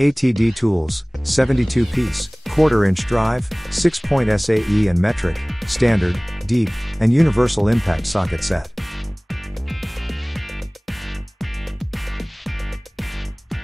ATD Tools, 72 piece, quarter inch drive, 6 point SAE and metric, standard, deep, and universal impact socket set.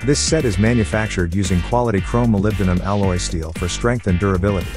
This set is manufactured using quality chrome molybdenum alloy steel for strength and durability.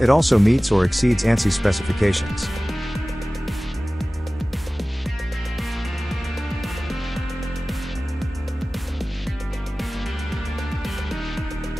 It also meets or exceeds ANSI specifications.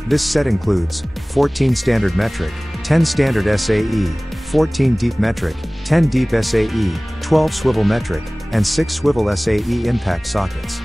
This set includes 14 standard metric, 10 standard SAE, 14 deep metric, 10 deep SAE, 12 swivel metric, and 6 swivel SAE impact sockets.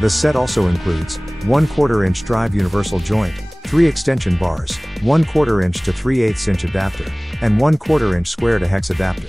The set also includes 1 quarter inch drive universal joint, 3 extension bars, 1 quarter inch to 3 8 inch adapter, and 1 quarter inch square to hex adapter.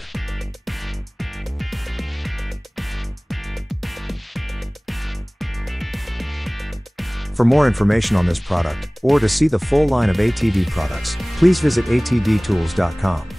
For more information on this product, or to see the full line of ATD products, please visit atdtools.com.